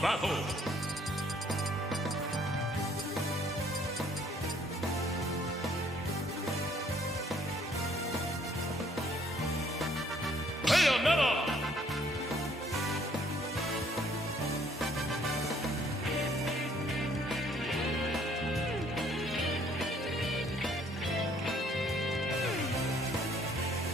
battle.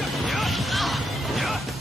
やった!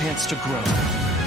Chance to grow.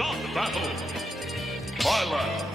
The battle. Violet.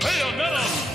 Bayonetta.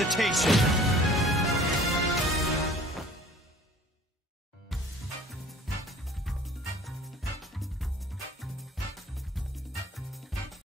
Hesitation.